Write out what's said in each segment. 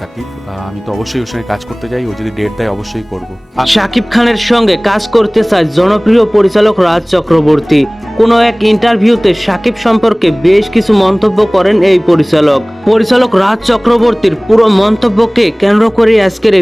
সাকিব। আমি তো অবশ্যই ওর সঙ্গে কাজ করতে চাই ও যদি ডেট দেয় অবশ্যই করব। শাকিব খানের সঙ্গে কাজ করতে জনপ্রিয় পরিচালক রাজ চক্রবর্তী। কোনো এক ইন্টারভিউতে শাকিব সম্পর্কে বেশ কিছু মন্তব্য করেন এই পরিচালক। পরিচালক রাজ চক্রবর্তীর পুরো মন্তব্যকে কেন্দ্র করে আজকের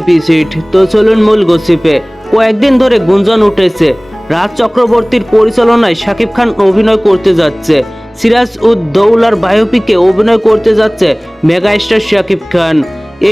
তো চলুন মূল গসিপে। কয়েকদিন ধরে গুঞ্জন উঠেছে, রাজ চক্রবর্তীর পরিচালনায় শাকিব খান অভিনয় করতে যাচ্ছে। সিরাজ উদ দৌলার বায়োপিকে অভিনয় করতে যাচ্ছে মেগা স্টার শাকিব খান।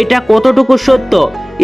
এটা কতটুকু সত্য?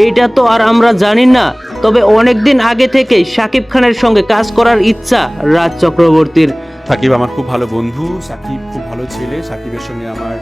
এইটা তো আর আমরা জানি না। তবে অনেকদিন আগে থেকেই সাকিব খানের সঙ্গে কাজ করার ইচ্ছা রাজ চক্রবর্তীর। সাকিব আমার খুব ভালো বন্ধু সাকিব খুব ভালো ছেলে সাকিবের সঙ্গে আমার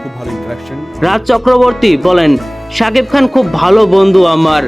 খুব ভালো ইন্টারাকশন রাজ চক্রবর্তী বলেন সাকিব খান খুব ভালো বন্ধু আমার।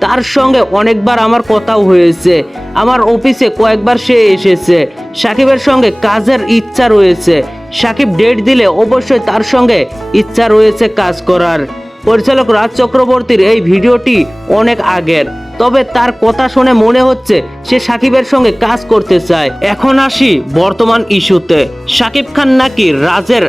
তার সঙ্গে অনেকবার আমার কথাও হয়েছে। আমার অফিসে কয়েকবার সে এসেছে। সাকিবের সঙ্গে কাজের ইচ্ছা রয়েছে। সাকিব ডেট দিলে অবশ্যই তার সঙ্গে ইচ্ছা রয়েছে কাজ করার। পরিচালক রাজ চক্রবর্তীর এই ভিডিওটি অনেক আগের। তবে তার কথা শুনে মনে হচ্ছে সে সাকিবের সঙ্গে কাজ করতে চায়। এখন আসি বর্তমান ইস্যুতে। সাকিব খান নাকি রাজের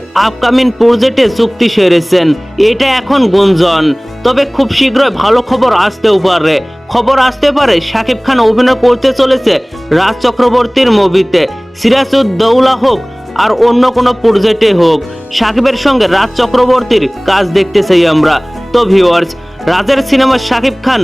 আপকামিং প্রজেক্টে চুক্তি সেরেছেন, এটা এখন গুঞ্জন। তবে খুব শীঘ্রই ভালো খবর আসতেও পারে। খবর আসতে পারে সাকিব খান অভিনয় করতে চলেছে রাজ চক্রবর্তীর মুভিতে। সিরাজউদ্দৌলা হোক আর অন্য কোনো প্রজেক্টে হোক, সাকিবের সঙ্গে রাজ চক্রবর্তীর কাজ দেখতে চাই আমরা। তো ভিউয়ার্স রাজের সিনেমা সাকিব খান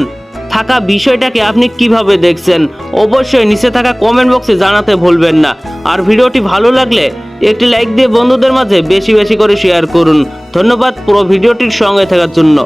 থাকা বিষয়টাকে আপনি কীভাবে দেখছেন? অবশ্যই নিচে থাকা কমেন্ট বক্সে জানাতে ভুলবেন না। আর ভিডিওটি ভালো লাগলে একটি লাইক দিয়ে বন্ধুদের মাঝে বেশি বেশি করে শেয়ার করুন। ধন্যবাদ পুরো ভিডিওটির সঙ্গে থাকার জন্য।